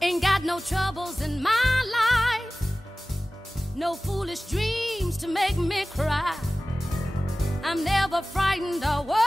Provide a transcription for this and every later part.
Ain't got no troubles in my life, no foolish dreams to make me cry. I'm never frightened or worried.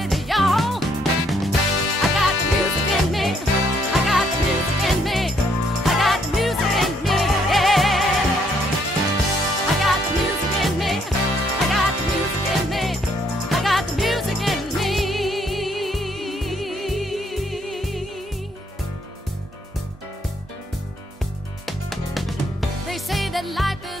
life is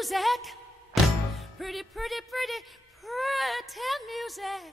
music. Pretty, pretty, pretty, pretty music.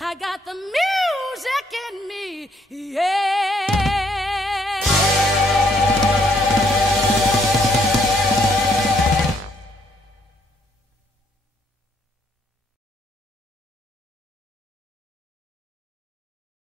I got the music in me, yeah.